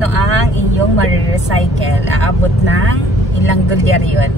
magkano ang iyong marirecycle? Aabot ng ilang dolyar yun?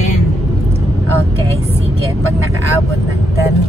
10. Okay, sige. Pag nakaabot ng $10,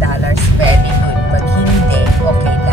very good. Pag hindi, okay lang.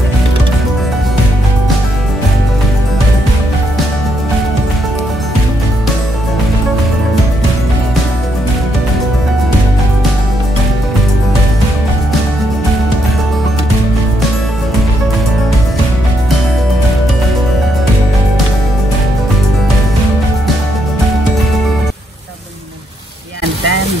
Yan, $10.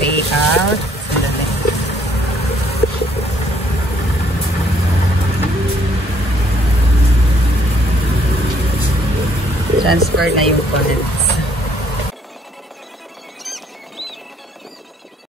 Pay out. Sandali. Transfer na yung funds.